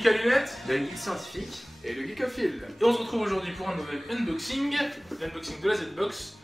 geek à lunettes Le geek scientifique. Et le Geekophile. et on se retrouve aujourd'hui pour un nouvel unboxing, l'unboxing de la Z-Box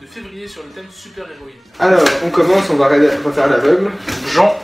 de février sur le thème super héroïne. Alors, on commence, on va refaire l'aveugle. Jean,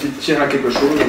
Tu tires à quelque chose.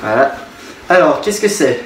Voilà. Alors, qu'est-ce que c'est?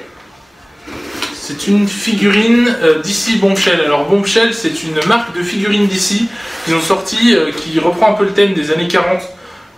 C'est une figurine euh, d'ici Bombshell. Alors Bombshell, c'est une marque de figurines d'ici qu'ils ont sorti, euh, qui reprend un peu le thème des années 40.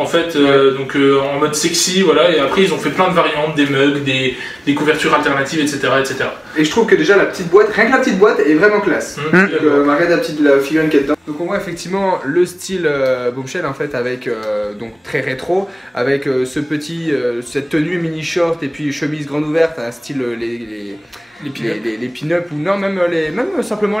En fait, euh, donc euh, en mode sexy, voilà, et après ils ont fait plein de variantes, des mugs, des, des couvertures alternatives, etc. etc. Et je trouve que déjà la petite boîte, rien que la petite boîte est vraiment classe. Hum, Donc, euh, la petite la figurine qui est dedans. Donc on voit effectivement le style euh, bombshell en fait avec euh, donc très rétro avec euh, ce petit euh, cette tenue mini short et puis chemise grande ouverte un style euh, les, les, Les pin-up. les, les- les pin-up ou non même les même simplement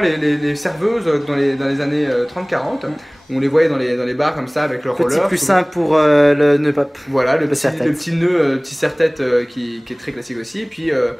les, les, les serveuses dans les, dans les années 30-40 on les voyait dans les, dans les bars comme ça avec leur Petit roller plus simple pour euh, le nœud pop. voilà, le, Le petit, le petit nœud, euh, petit serre-tête euh, qui, qui est très classique aussi. Et puis euh,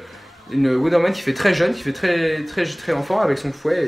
une Wonderman qui fait très jeune, qui fait très, très, très enfant avec son fouet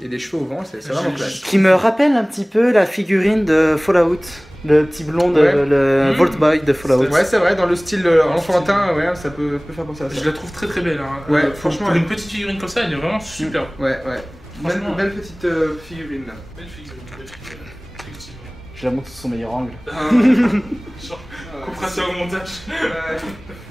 et, et des cheveux au vent, c'est vraiment classe. Qui me rappelle un petit peu la figurine de Fallout. Le petit blond de Ouais. le Mmh. Vault Boy de Fallout. Ouais, c'est vrai, dans le style euh, enfantin, ouais, ça peut, peut faire penser à ça. Je la trouve très très belle. Hein. Ouais, Euh, franchement, Pour une petite figurine comme ça, elle est vraiment super. Ouais, ouais. Belle, belle petite euh, figurine là. Belle figurine, belle figurine. Effectivement. Je la montre sous son meilleur angle. Ah, Genre, ouais. on fera ça au montage. Ouais.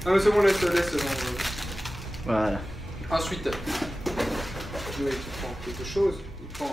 Non, mais c'est bon, laisse, laisse. non, Voilà. euh. Ensuite, Noé, tu prends quelque chose. Il prend.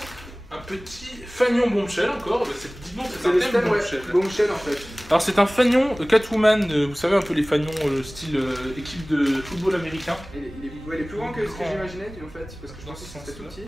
Un petit fanion bombshell encore. Bah, c'est, dis donc, c'est C'est un le thème ouais. bombshell. Bombshell en fait. Alors c'est un fanion euh, Catwoman, euh, vous savez un peu les fanions euh, style euh, équipe de football américain. Il est, il est- ouais, il est plus grand que ce que j'imaginais en fait, parce que je pensais que c'était tout petit.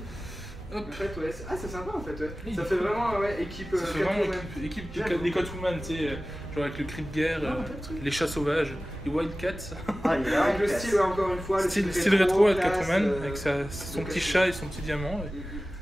Hop. En fait, ouais. c'est- Ah, c'est sympa en fait, ouais. Oui. Ça fait vraiment ouais, équipe. Ça euh, fait vraiment Catwoman. équipe, équipe des. Catwoman, tu sais, euh, genre avec le cri de guerre, euh, les chats sauvages, les Wildcats, Ah, Avec le style, ouais, encore une fois, le style, style rétro avec classe, Catwoman, euh, avec sa, son petit chat et son petit diamant. ouais.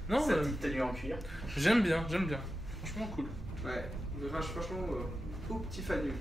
Non, Sa euh, petite tenue en cuir. j'aime bien, j'aime bien. Franchement cool. Ouais, franchement, euh, tout petit fanu.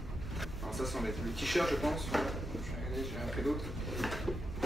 Alors, ça, c'est le t-shirt, je pense. Je vais regarder, j'ai rien pris d'autre.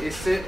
Et c'est.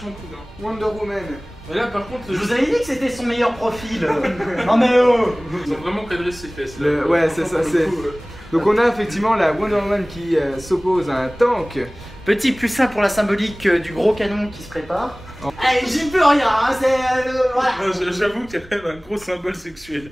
Vachement cool. Hein. Wonder Woman. Et là par contre, Je vous avais dit que c'était son meilleur profil. non mais oh ils ont vraiment cadré ses fesses. là. Le- ouais, c'est ça, c'est- euh, Donc, on a effectivement la Wonder Woman qui euh, s'oppose à un tank. Petit plus simple pour la symbolique euh, du gros canon qui se prépare. Allez, j'y peux rien, hein, c'est. euh, voilà. J'avoue qu'il y a quand même un gros symbole sexuel.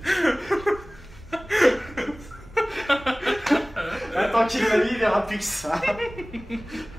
Attends qu'il va lui, il verra plus que ça.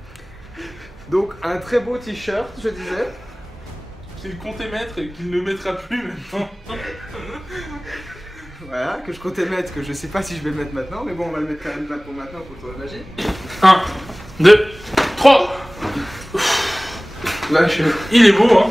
Donc, un très beau t-shirt, je disais. Qu'il comptait mettre et qu'il ne mettra plus maintenant. Voilà, que je comptais mettre, que je sais pas si je vais le mettre maintenant, mais bon, on va le mettre quand même là pour maintenant pour le tour de magie. 1, 2, 3 Là, je. Il est beau, hein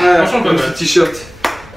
Voilà, Franchement, pas le mal. petit t-shirt.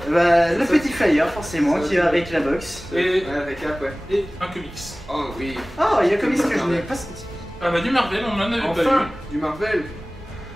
Bah, le petit flyer, forcément, Ça, qui va avec la box. Et, Ouais, récap, ouais. et un comics. Oh oui. Oh, il y a comme ce que je n'ai pas senti. Ah bah du Marvel, on en avait pas Enfin, du Marvel.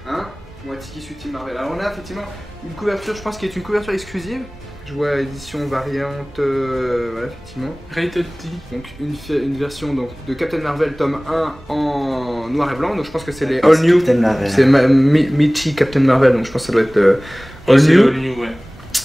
Hein Moi, Tiki suis Team Marvel. Alors, on a effectivement une couverture, je pense, qui est une couverture exclusive. Je vois édition variante, euh, voilà, effectivement. Rated T. Donc, une, une version donc, de Captain Marvel tome 1 en noir et blanc. Donc, je pense que c'est les All New. Captain Marvel. C'est Michi Captain Marvel, donc je pense que ça doit être euh, All New. All New, ouais.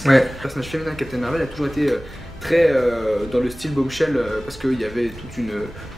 Ouais. Le personnage féminin Captain Marvel a toujours été euh, très euh, dans le style bombshell euh, parce qu'il y avait toute une,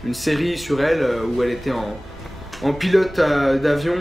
une série sur elle euh, où elle était en, en pilote d'avion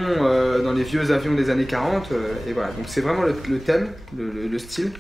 dans les vieux avions des années 40 euh, et voilà donc c'est vraiment le, le thème, le, le- le style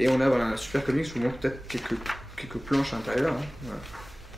et on a voilà, un super comics, je vous montre peut-être quelques, quelques planches à l'intérieur. hein, voilà.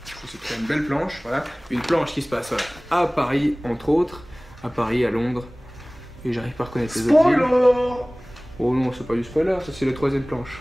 Je trouve que C'est une belle planche, voilà. Une planche qui se passe à Paris entre autres, à Paris, à Londres et j'arrive pas à reconnaître les autres villes. Spoiler Oh non, c'est pas du spoiler, ça c'est la troisième planche.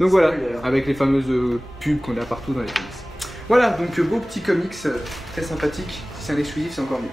Donc voilà, Spoiler. avec les fameuses euh, pubs qu'on a partout dans les comics. Voilà, donc euh, beau petit comics, euh, très sympathique. Si c'est un exclusif, c'est encore mieux.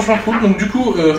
Franchement cool. Donc du coup, euh,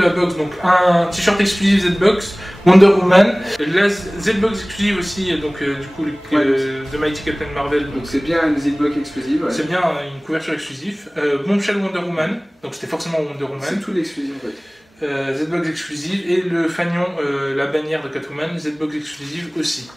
la box. Donc un t-shirt exclusif Z-Box, Wonder Woman. La Z- Z-Box exclusive aussi, donc euh, du coup le, euh, The Mighty Captain Marvel. Donc c'est bien une Z-Block exclusive. ouais. C'est bien euh, une couverture exclusive. Euh, Bombshell Wonder Woman, donc c'était forcément Wonder Woman. C'est tout l'exclusif en fait. Euh, Z-Box exclusive et le fanion, euh, la bannière de Catwoman, Z-Box exclusive aussi.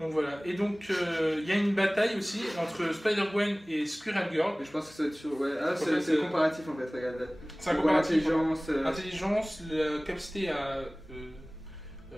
Donc voilà. Et donc euh, il y a une bataille aussi entre Spider-Gwen et Squirrel Girl. Mais je pense que ça va être sur. Ouais. Ah, c'est comparatif en fait, regarde. C'est un comparatif. L'intelligence. euh, Intelligence, la capacité à, euh, euh,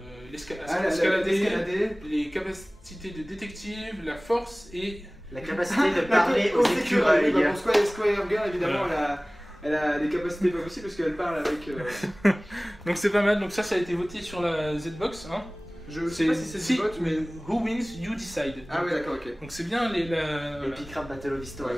Ah, la- la- escalader, l'escalader. les capacités de détective, la force et La capacité de parler aux écureuils. bah, Pour Squire, Squire Girl, évidemment, Voilà. elle, a, elle a des capacités pas possibles parce qu'elle parle avec. euh, donc c'est pas mal. Donc ça, ça a été voté sur la Z-Box. Hein. Je sais pas si c'est si, du bot, mais. Who wins, you decide. Ah, ouais, d'accord, ok. Donc c'est bien les, la, voilà. Epic Rap Battle of History.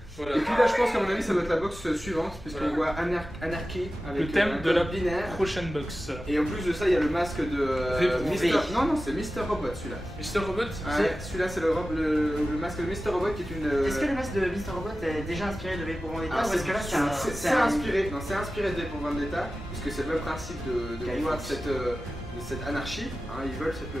Voilà. Et puis là, je pense qu'à mon avis, ça doit être la box suivante, puisqu'on Voilà. voit Anar- Anarchy avec Le thème euh, un de la binaire. prochaine box. Et en plus de ça, il y a le masque de euh, Mister... Non, non, c'est Mister Robot celui-là. Mister Robot Ouais, celui-là, c'est le, rob- le, le masque de Mister Robot qui est une. euh, Est-ce que le masque de Mr. Robot est déjà inspiré de V pour Vendetta Ah, est-ce que là c'est un. inspiré, non, c'est inspiré de V pour Vendetta, puisque c'est le même principe de, de vouloir cette, euh, cette anarchie. hein, ils veulent cette- le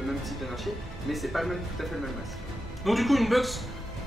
même type d'anarchie, mais c'est pas le même, tout à fait le même masque. Donc du coup une box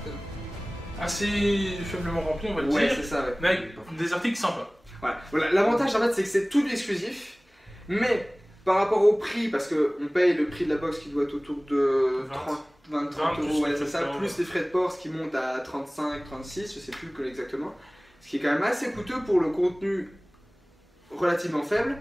euh, assez faiblement remplie on va le Ouais, dire, c'est ça, ouais. mais avec des articles sympas. Voilà. Voilà. L'avantage en fait c'est que c'est tout exclusif, mais par rapport au prix, parce qu'on paye le prix de la box qui doit être autour de 20. 30, 20, 30 20 plus euros, ouais, c'est ça, plus les frais de port, ce qui monte à 35, 36, je sais plus que exactement. Ce qui est quand même assez coûteux pour le contenu relativement faible.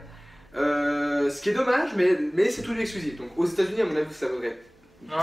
Euh, ce qui est dommage, mais, mais c'est tout exclusif. Donc aux États-Unis, à mon avis, ça vaudrait.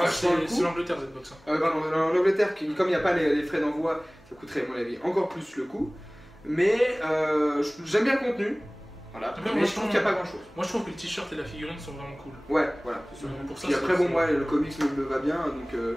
C'est le coup. c'est l'Angleterre cette hein. Euh, pardon, en Angleterre, qui- comme il n'y a pas les, les frais d'envoi, ça coûterait, à mon avis, encore plus le coût. Mais euh, j'aime bien le contenu. Voilà. Mais Mais, moi, je trouve qu'il n'y a pas grand chose. Moi je trouve que le t-shirt et la figurine sont vraiment cool. Ouais, voilà. pour ça, Puis après, bon, moi, le comics me, me va bien, donc euh,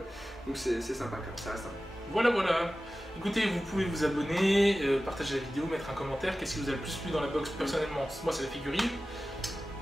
donc c'est c'est sympa quand même, ça reste sympa. Voilà, voilà. Écoutez, vous pouvez vous abonner, euh, partager la vidéo, mettre un commentaire. Qu'est-ce qui vous a le plus plu dans la box personnellement? Moi, c'est la figurine.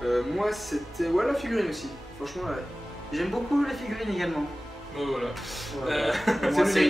Euh, moi, c'était. Ouais, la figurine aussi. Franchement, ouais. J'aime beaucoup la figurine également. Ouais, voilà. Voilà. Euh, Moi, c'est.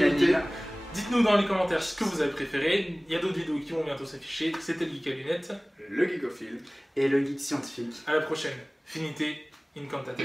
Dites-nous dans les commentaires ce que vous avez préféré. Il y a d'autres vidéos qui vont bientôt s'afficher. C'était le Geek à lunettes. Le geekophile. Et le geek scientifique. À la prochaine. Finité, incantate.